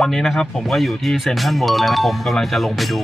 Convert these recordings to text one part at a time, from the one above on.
ตอนนี้นะครับผมก็อยู่ที่เซนทรัลเวิลด์แล้วนะผมกำลังจะลงไปดู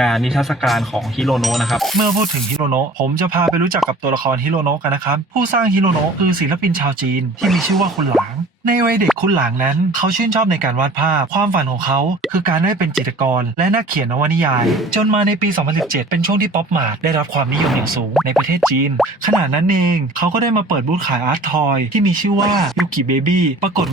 งานนิทรรศการของฮิโรโนะนะครับ เมื่อพูดถึงฮิโรโนะผมจะพาไปรู้จักกับตัวละครฮิโรโนะกันนะครับ ผู้สร้างฮิโรโนะคือศิลปินชาวจีนที่มีชื่อว่าคุณหลาง ในวัยเด็กคุณหลางนั้น เขาชื่นชอบในการวาดภาพ ความฝันของเขา คือการได้เป็นจิตรกร และนักเขียนนวนิยาย จนมาในปี 2017 เป็นช่วงที่ป๊อปมาร์ทได้รับความนิยมอย่างสูงในประเทศจีน ขณะนั้นเองเขาก็ได้มาเปิดบูธขายอาร์ตทอยที่มีชื่อว่ายูกิเบบี้ปรากฏ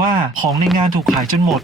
ว่าของในงานถูกขายจนหมด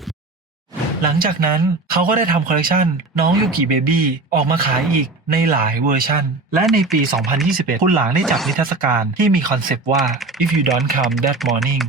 หลังจากนั้นเขาก็ได้ทำคอลเลกชันน้องยูกิเบบี้ออกมาขายอีกในหลายเวอร์ชันและในปี 2021 คุณหลางได้จัดนิทรรศการที่มีคอนเซปต์ว่า if you don't come that morning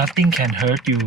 nothing can hurt you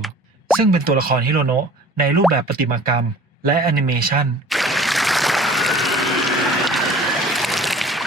ซึ่งเป็นตัวละครฮิโรโนะในรูปแบบประติมากรรมและแอนิเมชัน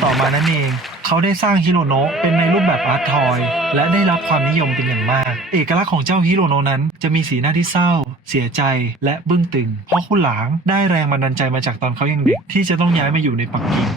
ต่อมานั่นเอง เขาได้สร้างฮิโรโนะเป็นในรูปแบบอาร์ตทอย และได้รับความนิยมเป็นอย่างมาก เอกลักษณ์ของเจ้าฮิโรโนะนั้น จะมีสีหน้าที่เศร้า เสียใจและบึ้งตึง เพราะคุณหลางได้แรงบันดาลใจมาจากตอนเขายังเด็กที่จะต้องย้ายมาอยู่ในปักกิ่ง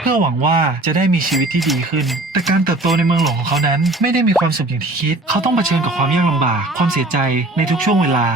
เพื่อหวังว่าจะได้มีชีวิตที่ดีขึ้น แต่การเติบโตในเมืองหลวงของเขานั้น ไม่ได้มีความสุขอย่างที่คิด เขาต้องเผชิญกับความยากลำบาก ความเสียใจในทุกช่วงเวลา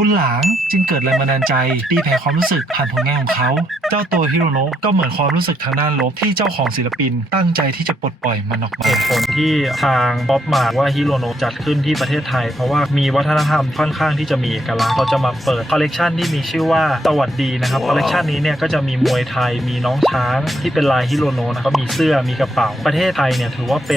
คุณหลางจึงเกิดแรงบันดาลใจตีแผ่ความรู้สึกผ่านผลงานของเขา เจ้าตัวฮิโรโนะก็เหมือนความรู้สึกทางด้านลบที่เจ้าของศิลปิน ตั้งใจที่จะปลดปล่อยมันออกมาเหตุผลที่ทางป๊อปมาว่าฮิโรโนะจัดขึ้นที่ประเทศไทย เพราะว่ามีวัฒนธรรมค่อนข้างที่จะมีเอกลักษณ์เขาจะมาเปิดคอลเลกชันที่มีชื่อว่าสวัสดีนะครับคอลเลกชันนี้เนี่ยก็จะมีมวยไทยมีน้องช้างที่เป็นลายฮิโรโนะนะก็มีเสื้อมีกระเป๋าประเทศไทยเนี่ยถือว่าเป็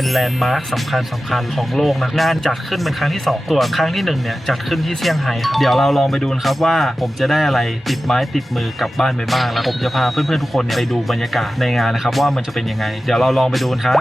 นแลนด์มาร์คสำคัญสำคัญของโลกนะงานจัดขึ้นเป็นครั้งที่สองส่วนครั้งที่หนึ่งเนี่ยจัดขึ้นที่เซี่ยงไฮ้ครับเดี๋ยวเราลองไปดูนะครับว่าผมจะได้อะไรติดไม้ติดมือกลับบ้านไปบ้างแล้วผมจะพาเพื่อนๆทุกคนเนี่ยไปดูบรรยากาศในงานนะครับว่ามันจะเป็นยังไง เดี๋ยวเราลองไปดูกันครับ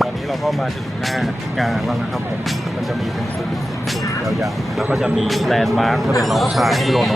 ตอนนี้เราก็มาถึงหน้างานแล้วนะครับผมมันจะมีเป็นซุ้มซุ้ม ยาวๆ แล้วก็จะมีแลนด์มาร์คก็เป็นน้องชายที่โรน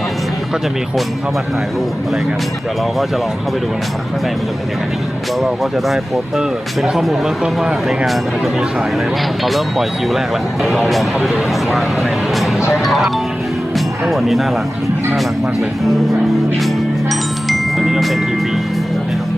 ก็จะมีคนเข้ามาถ่ายรูปอะไรกัน เดี๋ยวเราก็จะลองเข้าไปดูนะครับข้างในมันจะเป็นยังไง แล้วเราก็จะได้โปสเตอร์ เป็นข้อมูลเบื้องต้นว่าในงานมันจะมีขายอะไรบ้างเราเริ่มปล่อยคิวแรกแล้วเดี๋ยวเราลองเข้าไปดูนะครับว่าข้างในมีอะไรโอ้วันนี้น่ารัก น่ารักมากเลยอันนี้ก็เป็นทีวีนะครับ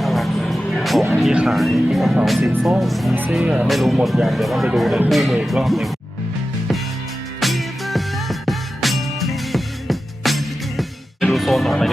น่ารักเลยของที่ขายกระเป๋าสีส้มเสื้อไม่รู้หมดอย่างเดี๋ยวต้องไปดูในคู่มืออีกรอบหนึ่ง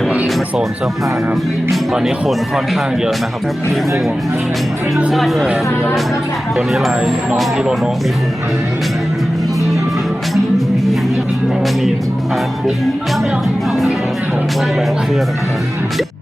อไปดีกว่าโซนเสื้อผ้านะครับ ตอนนี้คนค่อนข้างเยอะนะครับครับมีหมวกมีเสื้อมีอะไรนะตัวนี้ลายน้องฮิโรโนะมีถุงแล้วก็มีอาร์ตบุ๊กของพวกแบรนด์เสื้อต่างๆ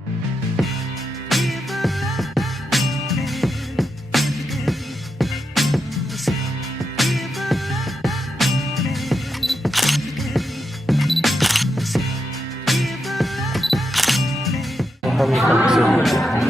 มีกล่องสุ่ม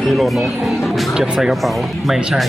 ที่โลโนะเก็บใส่กระเป๋าไม่ใช่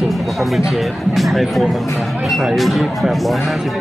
สุ่มแล้วก็มีเคสไอโฟนต่างๆขายอยู่ที่ 850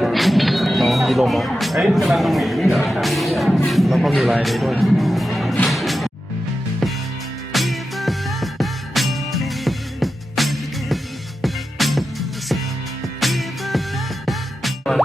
บาทน้องฮิโรโนะแล้วก็มีลายนี้ด้วย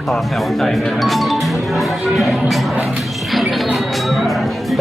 ต่อแถวใจเลยนะ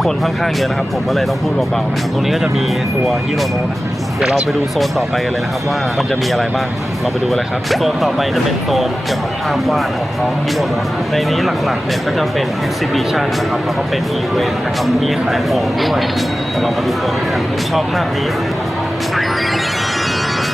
คนค่อนข้างเยอะนะครับ ผมก็เลยต้องพูดเบาๆนะครับ ตรงนี้ก็จะมีตัวฮิโรโนะนะเดี๋ยวเราไปดูโซนต่อไปกันเลยนะครับ ว่ามันจะมีอะไรบ้าง เราไปดูกันเลยครับ โซนต่อไปจะเป็นโซนเกี่ยวกับภาพวาดของน้องฮิโรโนะในนี้หลักๆเนี่ยก็จะเป็น exhibition นะครับแล้วก็เป็น event นะครับ มีขายของด้วยเดี๋ยวเรามาดูตัวนี้กันชอบภาพนี้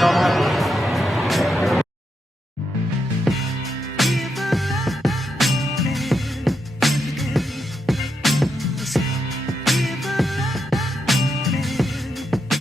ชอบภาพนี้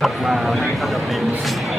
ถัดมาก็จะเป็น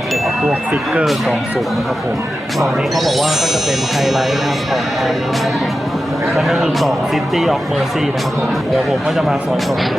เกี่ยวกับพวกฟิกเกอร์กล่องสุ่มนะครับผมกล่องนี้เขาบอกว่าก็จะเป็นไฮไลท์นะครับของงานนี้นะครับผมนั่นก็คือกล่อง City of Mercy นะครับผมเดี๋ยวผมก็จะมาสอนกล่องนี้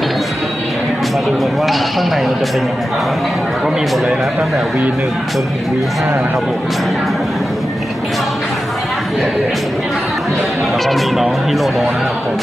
มาดูกันว่าข้างในมันจะเป็นยังไงนะครับก็มีหมดเลยนะตั้งแต่ V1 จนถึง V5 นะครับผมแล้วก็มีน้องฮิโรโนะนะครับผม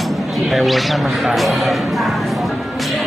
ในเวอร์ชันต่างๆ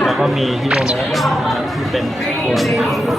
แล้วก็มีฮิโรโนะนะครับที่เป็นตัว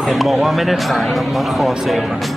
เห็นบอกว่าไม่ได้ขายครับ not for sale นะ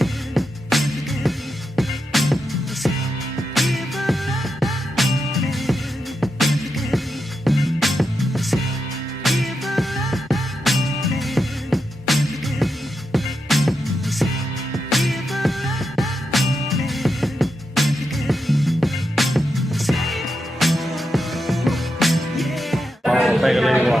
ไปกันเลยดีกว่า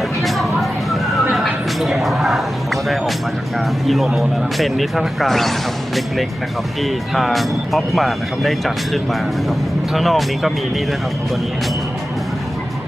ก็ได้ออกมาจากงานที่โลโนแล้วนะเป็นนิทรรศการนะครับเล็กๆนะครับ ที่ทางพ็อปมานะครับได้จัดขึ้นมานะครับข้างนอกนี้ก็มีนี่ด้วยครับตัวนี้ครับ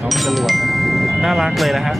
น้องจรวดนะครับน่ารักเลยนะฮะ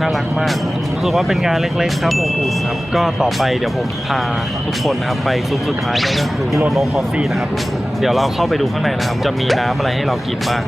น่ารักมากรู้สึกว่าเป็นงานเล็กๆครับอบอุ่นครับ ก็ต่อไปเดี๋ยวผมพาทุกคนนะครับ ไปซุ้มสุดท้ายนั่นก็คือที่โลโนคอฟฟี่นะครับ เดี๋ยวเราเข้าไปดูข้างในนะครับ จะมีน้ำอะไรให้เรากินบ้าง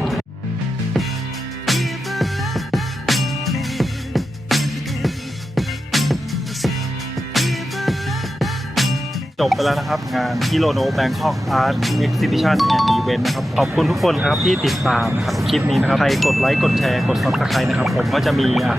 จบไปแล้วนะครับ งานฮิโรโนแบงคอกอาร์ตเอ็กซิบิชันแอนด์อีเวนต์นะครับ ขอบคุณทุกคนครับที่ติดตามนะครับคลิปนี้นะครับ ใครกดไลค์กดแชร์กดซับสไครต์นะครับ ผมก็จะมีอะ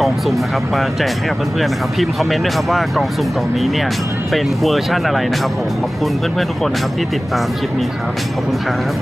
กล่องสุ่มนะครับ มาแจกให้กับเพื่อนๆนะครับ พิมพ์คอมเมนต์ด้วยครับว่ากล่องสุ่มกล่องนี้เนี่ย เป็นเวอร์ชั่นอะไรนะครับผมขอบคุณเพื่อนๆทุกคนนะครับที่ติดตามคลิปนี้ครับขอบคุณครับ